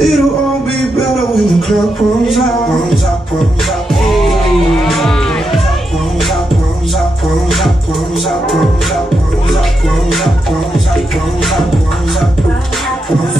It'll all be better when the clock runs out, runs out, runs out.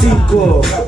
Cinco.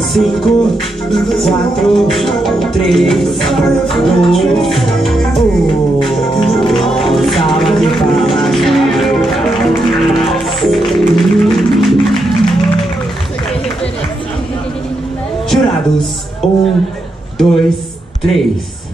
Cinco, quatro, três, dois, um. Salva de palmas. Jurados, um, dois, três.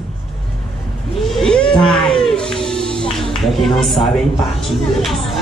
Time. Pra quem não sabe, é empate em.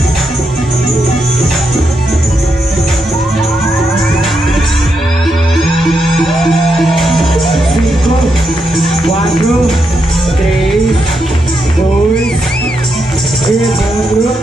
Tiếp theo bước,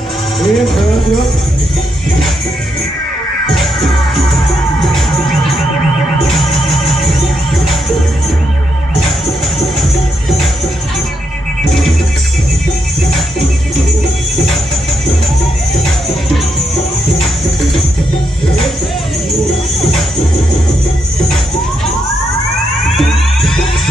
tiếp theo bước.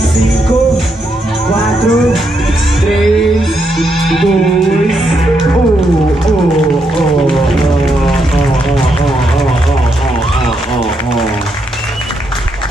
Cinco, quatro, três, dois, um, oh, oh, oh,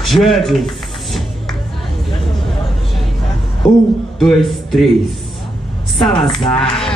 Judges. Um, dois, três. Salazar.